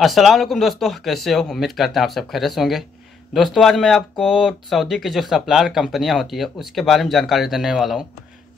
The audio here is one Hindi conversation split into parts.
वालेकुम दोस्तों, कैसे हो? उम्मीद करते हैं आप सब खैर से होंगे। दोस्तों, आज मैं आपको सऊदी की जो सप्लायर कंपनियाँ होती है, उसके बारे में जानकारी देने वाला हूँ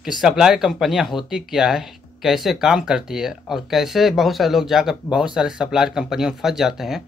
कि सप्लायर कंपनियाँ होती क्या है, कैसे काम करती है और कैसे बहुत सारे लोग जाकर बहुत सारे सप्लायर कंपनियों में फंस जाते हैं।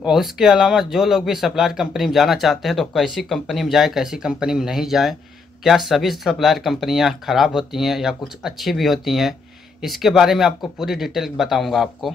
और उसके अलावा जो लोग भी सप्लायर कंपनी में जाना चाहते हैं तो कैसी कंपनी में जाए, कैसी कंपनी में नहीं जाए, क्या सभी सप्लायर कंपनियाँ ख़राब होती हैं या कुछ अच्छी भी होती हैं, इसके बारे में आपको पूरी डिटेल बताऊँगा आपको।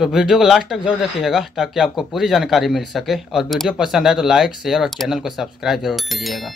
तो वीडियो को लास्ट तक ज़रूर देखिएगा ताकि आपको पूरी जानकारी मिल सके और वीडियो पसंद आए तो लाइक शेयर और चैनल को सब्सक्राइब ज़रूर कीजिएगा।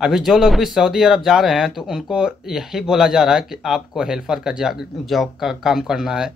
अभी जो लोग भी सऊदी अरब जा रहे हैं तो उनको यही बोला जा रहा है कि आपको हेल्पर का जॉब का काम करना है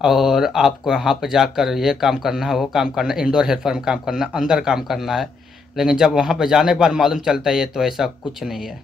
और आपको यहाँ पर जाकर ये काम करना है, वो काम करना इंडोर हेल्पर में काम करना, अंदर काम करना है। लेकिन जब वहाँ पर जाने के बाद मालूम चलता है तो ऐसा कुछ नहीं है।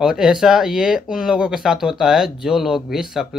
और ऐसा ये उन लोगों के साथ होता है जो लोग भी सप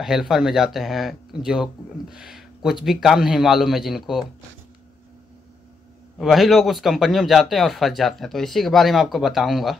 हेल्पर में जाते हैं, जो कुछ भी काम नहीं मालूम है जिनको। वही लोग उस कंपनी में जाते हैं और फंस जाते हैं। तो इसी के बारे में आपको बताऊँगा।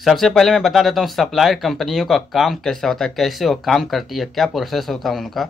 सबसे पहले मैं बता देता हूँ, सप्लायर कंपनियों का काम कैसा होता है, कैसे वो काम करती है, क्या प्रोसेस होता है उनका।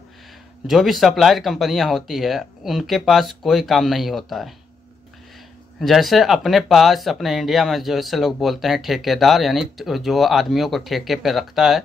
जो भी सप्लायर कंपनियाँ होती है, उनके पास कोई काम नहीं होता है। जैसे अपने पास, अपने इंडिया में जैसे लोग बोलते हैं ठेकेदार, यानी जो आदमियों को ठेके पे रखता है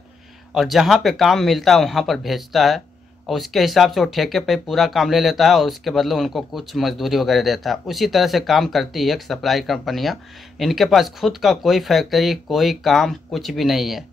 और जहाँ पे काम मिलता है वहाँ पर भेजता है और उसके हिसाब से वो ठेके पे पूरा काम ले लेता है और उसके बदले उनको कुछ मजदूरी वगैरह देता है। उसी तरह से काम करती है एक सप्लाई कंपनियाँ। इनके पास खुद का कोई फैक्ट्री, कोई काम कुछ भी नहीं है।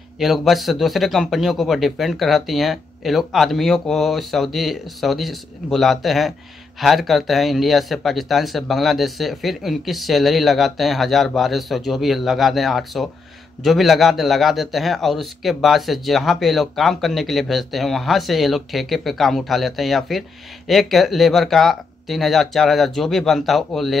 ये लोग बस दूसरे कंपनियों के ऊपर डिपेंड कराती हैं। ये लोग आदमियों को सऊदी सऊदी बुलाते हैं, हायर करते हैं इंडिया से, पाकिस्तान से, बांग्लादेश से, फिर उनकी सैलरी लगाते हैं हज़ार बारह सौ, जो भी लगा दें आठ सौ, जो भी लगा दें, लगा देते हैं और उसके बाद से जहाँ पे ये लोग काम करने के लिए भेजते हैं, वहाँ से ये लोग ठेके पे काम उठा लेते हैं या फिर एक लेबर का तीन हज़ार, चार हज़ार, जो भी बनता है, वो ले,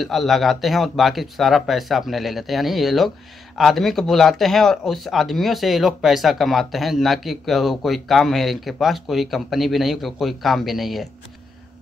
लगाते हैं और बाकी सारा पैसा अपने ले लेते हैं। यानी ये लोग आदमी को बुलाते हैं और उस आदमियों से ये लोग पैसा कमाते हैं, ना कि कोई काम है इनके पास, कोई कंपनी भी नहीं कोई काम भी नहीं है।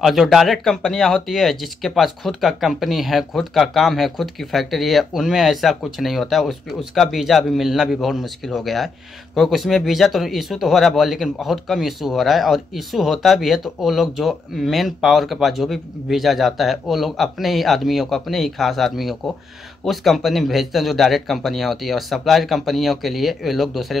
और जो डायरेक्ट कंपनियाँ होती है, जिसके पास खुद का कंपनी है, खुद का काम है, खुद की फैक्ट्री है, उनमें ऐसा कुछ नहीं होता है। उस उसका वीज़ा अभी मिलना भी बहुत मुश्किल हो गया है। क्योंकि उसमें वीज़ा तो इशू तो हो रहा है बहुत, लेकिन बहुत कम इशू हो रहा है। और इशू होता भी है तो वो लोग जो मेन पावर के पास जो भी वीज़ा जाता है, वो लोग अपने ही आदमियों को, अपने ही खास आदमियों को उस कंपनी में भेजते हैं, जो डायरेक्ट कंपनियाँ होती है। और सप्लायर कंपनियों के लिए ये लोग दूसरे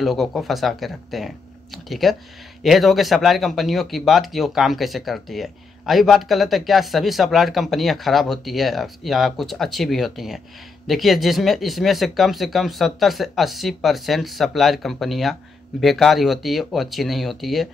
लोगों को फंसा के रखते हैं। ठीक है? यह तो हो गया सप्लाई कंपनियों की बात की वो काम कैसे करती है। अभी बात कर लेते हैं, क्या सभी सप्लायर कंपनियाँ ख़राब होती है या कुछ अच्छी भी होती हैं? देखिए, जिसमें, इसमें से कम से कम सत्तर से अस्सी परसेंट सप्लायर कंपनियाँ बेकार ही होती है वो अच्छी नहीं होती है।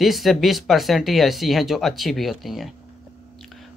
तीस से बीस परसेंट ही ऐसी हैं जो अच्छी भी होती हैं।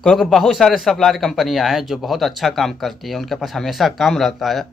क्योंकि बहुत सारे सप्लायर कंपनियाँ हैं जो बहुत अच्छा काम करती है, उनके पास हमेशा काम रहता है,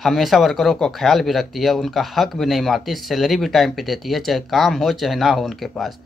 हमेशा वर्करों को ख्याल भी रखती है, उनका हक भी नहीं मारती सैलरी भी टाइम पे देती है, चाहे काम हो, चाहे ना हो उनके पास।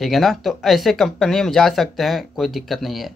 ठीक है ना? तो ऐसे कंपनी में जा सकते हैं, कोई दिक्कत नहीं है।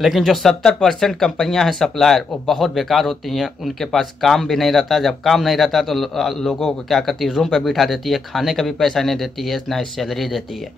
लेकिन जो सत्तर परसेंट कंपनियाँ हैं सप्लायर वो बहुत बेकार होती हैं। उनके पास काम भी नहीं रहता। जब काम नहीं रहता तो लोगों को क्या करती है? रूम पर बिठा देती है, खाने का भी पैसा नहीं देती है, ना सैलरी देती है।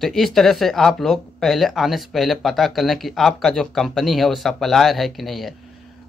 तो इस तरह से आप लोग पहले आने से पहले पता कर लें कि आपका जो कंपनी है, वो सप्लायर है कि नहीं है।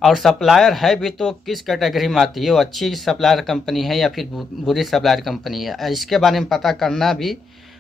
और सप्लायर है भी तो किस कैटेगरी में आती है? वो अच्छी सप्लायर कंपनी है या फिर बुरी सप्लायर कंपनी है? इसके बारे में पता करना भी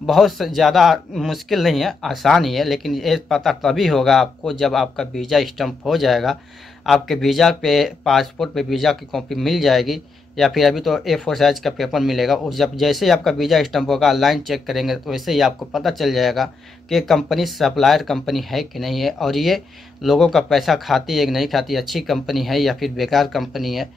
बहुत ज़्यादा मुश्किल नहीं है, आसान ही है, लेकिन ये पता तभी होगा आपको जब आपका वीज़ा स्टम्प हो जाएगा। आपके वीज़ा पे, पासपोर्ट पे वीज़ा की कॉपी मिल जाएगी। या फिर अभी तो ए फोर साइज़ का पेपर मिलेगा, और जब जैसे ही आपका वीज़ा स्टम्प होगा ऑनलाइन चेक करेंगे तो वैसे ही आपको पता चल जाएगा कि कंपनी सप्लायर कंपनी है कि नहीं है, और ये लोगों का पैसा खाती है कि नहीं खाती, अच्छी कंपनी है या फिर बेकार कंपनी है,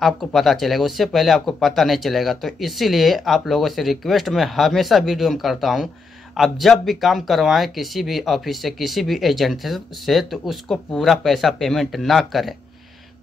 आपको पता चलेगा। उससे पहले आपको पता नहीं चलेगा। तो इसीलिए आप लोगों से रिक्वेस्ट मैं हमेशा वीडियो में करता हूँ अब जब भी काम करवाएँ किसी भी ऑफ़िस से, किसी भी एजेंट से तो उसको पूरा पैसा पेमेंट ना करें।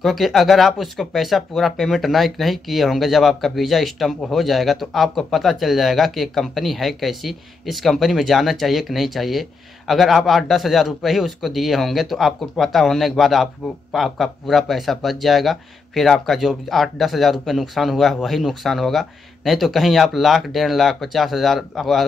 क्योंकि अगर आप उसको पैसा पूरा पेमेंट नहीं नहीं किए होंगे, जब आपका वीज़ा स्टम्प हो जाएगा तो आपको पता चल जाएगा कि कंपनी है कैसी, इस कंपनी में जाना चाहिए कि नहीं चाहिए। अगर आप आठ दस हज़ार रुपये ही उसको दिए होंगे तो आपको पता होने के बाद आप आपका पूरा पैसा बच जाएगा। फिर आपका जो आठ दस हज़ार रुपये नुकसान हुआ है वही नुकसान होगा। नहीं तो कहीं आप लाख, डेढ़ लाख, पचास हज़ार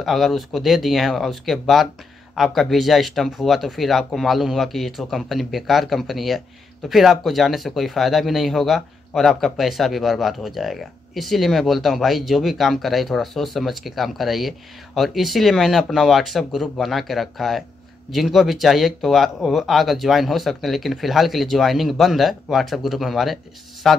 अगर उसको दे दिए हैं, और उसके बाद आपका वीज़ा स्टम्प हुआ तो फिर आपको मालूम हुआ कि ये तो कंपनी बेकार कंपनी है तो फिर आपको जाने से कोई फ़ायदा भी नहीं होगा और आपका पैसा भी बर्बाद हो जाएगा। इसीलिए मैं बोलता हूँ, भाई, जो भी काम कराइए, थोड़ा सोच समझ के काम कराइए और इसीलिए मैंने अपना व्हाट्सअप ग्रुप बना के रखा है। जिनको भी चाहिए तो आकर ज्वाइन हो सकते हैं, लेकिन फ़िलहाल के लिए ज्वाइनिंग बंद है व्हाट्सअप ग्रुप हमारे सात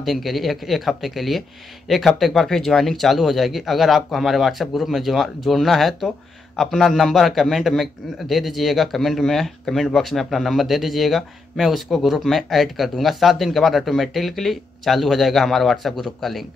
दिन के लिए, एक एक हफ़्ते के लिए। एक हफ़्ते के बाद फिर ज्वाइनिंग चालू हो जाएगी। अगर आपको हमारे व्हाट्सअप ग्रुप में जोड़ना है तो अपना नंबर कमेंट में दे दीजिएगा, कमेंट में, कमेंट बॉक्स में अपना नंबर दे दीजिएगा, मैं उसको ग्रुप में ऐड कर दूँगा। सात दिन के बाद ऑटोमेटिकली चालू हो जाएगा हमारा व्हाट्सएप ग्रुप का लिंक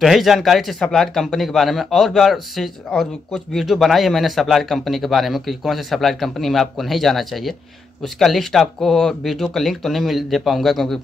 तो यही जानकारी थी सप्लायर कंपनी के बारे में। और भी और कुछ वीडियो बनाई है मैंने सप्लायर कंपनी के बारे में कि कौन से सप्लायर कंपनी में आपको नहीं जाना चाहिए। उसका लिस्ट आपको वीडियो का लिंक तो नहीं मिल दे पाऊँगा क्योंकि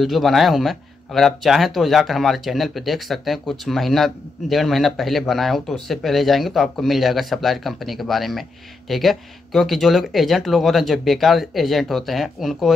वीडियो बनाया हूँ मैं। अगर आप चाहें तो जाकर हमारे चैनल पे देख सकते हैं। कुछ महीना, डेढ़ महीना पहले बनाया हूँ तो उससे पहले जाएँगे तो आपको मिल जाएगा सप्लायर कंपनी के बारे में, ठीक है? क्योंकि जो लोग एजेंट लोग होते हैं, जो बेकार एजेंट होते हैं, उनको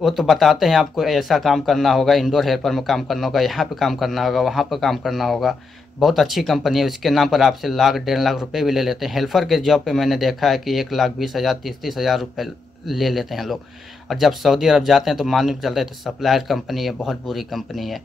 वो तो बताते हैं आपको, ऐसा काम करना होगा, इंडोर हेल्पर में काम करना होगा, यहाँ पे काम करना होगा, वहाँ पर काम करना होगा। बहुत अच्छी कंपनी है, उसके नाम पर आपसे लाख, डेढ़ लाख रुपए भी ले लेते हैं। हेल्पर के जॉब पे मैंने देखा है कि एक लाख बीस हज़ार, तीस तीस हज़ार रुपये ले लेते हैं लोग। और जब सऊदी अरब जाते हैं तो मानने चलते हैं तो सप्लायर कंपनी है, बहुत बुरी कंपनी है।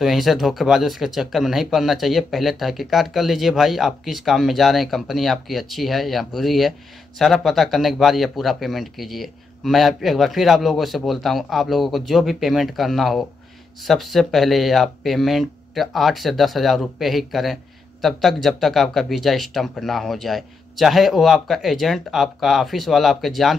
तो यहीं से धोखेबाज उसके चक्कर में नहीं पड़ना चाहिए। पहले तहकीकात कर लीजिए भाई, आप किस काम में जा रहे हैं, कंपनी आपकी अच्छी है या बुरी है, सारा पता करने के बाद यह पूरा पेमेंट कीजिए। मैं एक बार फिर आप लोगों से बोलता हूँ, आप लोगों को जो भी पेमेंट करना हो, सबसे पहले आप पेमेंट आठ से दस हज़ार रुपये ही करें, तब तक जब तक आपका वीज़ा स्टम्प ना हो जाए। चाहे वो आपका एजेंट, आपका ऑफ़िस वाला, आपके जान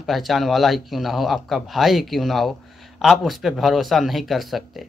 पहचान वाला ही क्यों ना हो, आपका भाई ही क्यों ना हो, आप उस पर भरोसा नहीं कर सकते।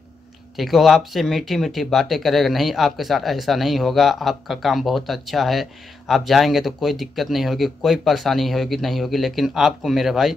ठीक है वो आपसे मीठी मीठी बातें करेगा नहीं, आपके साथ ऐसा नहीं होगा, आपका काम बहुत अच्छा है, आप जाएँगे तो कोई दिक्कत नहीं होगी, कोई परेशानी होगी, नहीं होगी, लेकिन आपको मेरे भाई,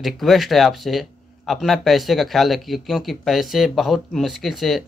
रिक्वेस्ट है आपसे, अपना पैसे का ख्याल रखिए, क्योंकि पैसे बहुत मुश्किल से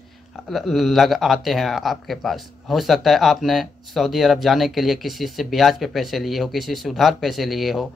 लग आते हैं आपके पास। हो सकता है आपने सऊदी अरब जाने के लिए किसी से ब्याज पे पैसे लिए हो, किसी से उधार पैसे लिए हो।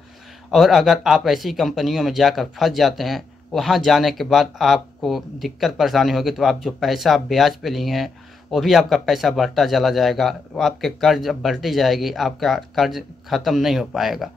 और अगर आप ऐसी कंपनियों में जाकर फंस जाते हैं, वहाँ जाने के बाद आपको दिक्कत परेशानी होगी तो आप जो पैसा आप ब्याज पे लिए हैं, वो भी आपका पैसा बढ़ता चला जाएगा, आपके कर्ज बढ़ती जाएगी, आपका कर्ज ख़त्म नहीं हो पाएगा।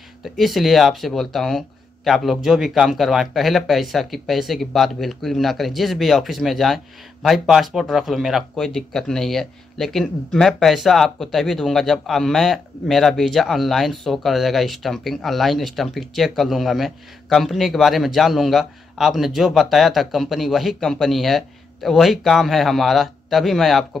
तो इसलिए आपसे बोलता हूँ कि आप लोग जो भी काम करवाएँ, पहले पैसा की, पैसे की बात बिल्कुल भी ना करें। जिस भी ऑफ़िस में जाएँ, भाई पासपोर्ट रख लो, मेरा कोई दिक्कत नहीं है। लेकिन मैं पैसा आपको तभी दूँगा जब अब मैं, मेरा वीज़ा ऑनलाइन शो कर देगा स्टम्पिंग ऑनलाइन स्टम्पिंग चेक कर लूँगा मैं। कंपनी के बारे में जान लूँगा। आपने जो बताया था, कंपनी वही कंपनी है तो वही काम है हमारा, तभी मैं आपको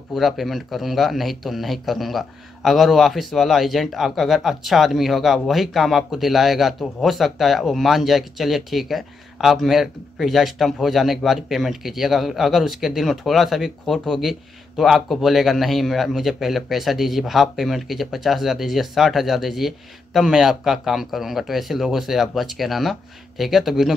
पूरा पेमेंट करूँगा, नहीं तो नहीं करूँगा। अगर वो ऑफ़िस वाला एजेंट आपका अगर अच्छा आदमी होगा, वही काम आपको दिलाएगा तो हो सकता है वो मान जाए कि चलिए ठीक है, आप मेरे पिज़्ज़ा स्टम्प हो जाने के बाद पेमेंट कीजिए। अगर अगर उसके दिल में थोड़ा सा भी खोट होगी तो आपको बोलेगा, नहीं मुझे पहले पैसा दीजिए, हाफ़ पेमेंट कीजिए, पचास हज़ार दीजिए, साठ हज़ार दीजिए, तब मैं आपका काम करूँगा। तो ऐसे लोगों से आप बच के रहना, ठीक है? तो वीडियो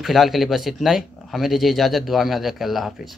फ़िलहाल के लिए बस इतना ही। हमें दीजिए इजाज़त, दुआ में अल्लाह हाफिज़।